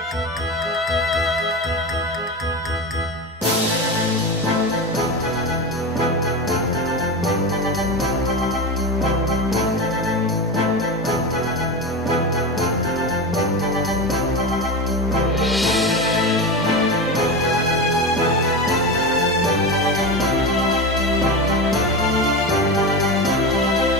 Música